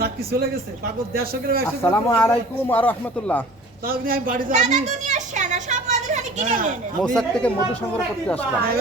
চাকরি চলে গেছে পাগল দেড়শো গ্রাম একশো আসসালামু আলাইকুম আর রহমতুল্লাহ। তাও আমি বাড়ি যাই আমি দুনিয়ার সেনা সব মধু খালি কিনে নিয়ে নেন। মৌসাক থেকে মধু সংগ্রহ করতে আসলাম। হ্যাঁ,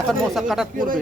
এখন শুধু মৌসাক কাটার পূর্বে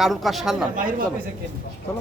কারুর কাজ সারলাম চলো।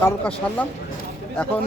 কারুর কাজ সারলাম এখন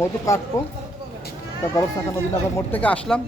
মধু কাটবো। তা নবীনগর মোড় থেকে আসলাম।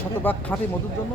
শতভাগ খাঁটি মধুর জন্য।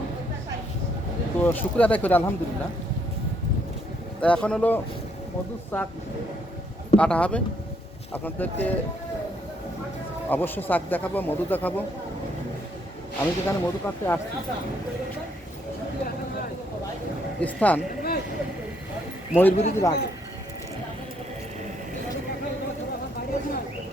তো শুক্রিয়া আদায় করি আলহামদুলিল্লাহ। তা এখন হলো মধুর শাক কাটা হবে। আপনাদেরকে অবশ্য শাক দেখাবো মধু দেখাবো। আমি যেখানে মধু কাটতে আসছি স্থান ময়ূরবিরিজের আগে।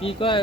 কি কয়?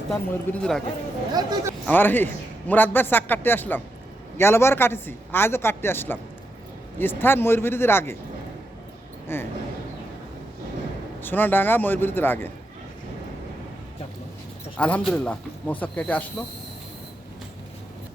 স্থান ময়ূরবিরিজের আগে। আমার এই মুরাদ ভাই শাক কাটতে আসলাম। গেলবার কাটেছি আজও কাটতে আসলাম। স্থান ময়ূরবিরিজের আগে। হ্যাঁ। সোনাডাঙ্গা ময়ূরবিরিজের আগে। আলহামদুলিল্লাহ মৌসাক কেটে আসলো।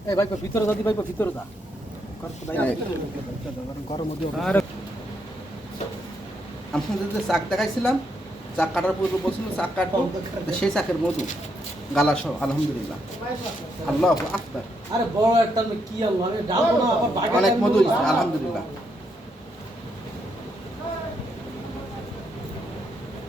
এই ভাই ভিতরে দাদি ভাই ভিতরে দা গরম যে শাক দেখাইছিলাম শাক কাটার পূর্বে বলছিল শাক কাটবো সেই শাকের মধু গালা সহ আলহামদুলিল্লাহ। আল্লাহ আকবার। আরে বড় একটা কি আল্লাহ আমি ডালবো না আবার বাড়ি অনেক মধু আলহামদুলিল্লাহ।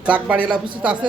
চাক বাড়ি এলা উপস্থিত আছে।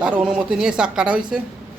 তার অনুমতি নিয়ে চাক কাটা হয়েছে।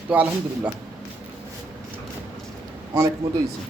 তো আলহামদুলিল্লাহ। অনেক মতো হয়েছে।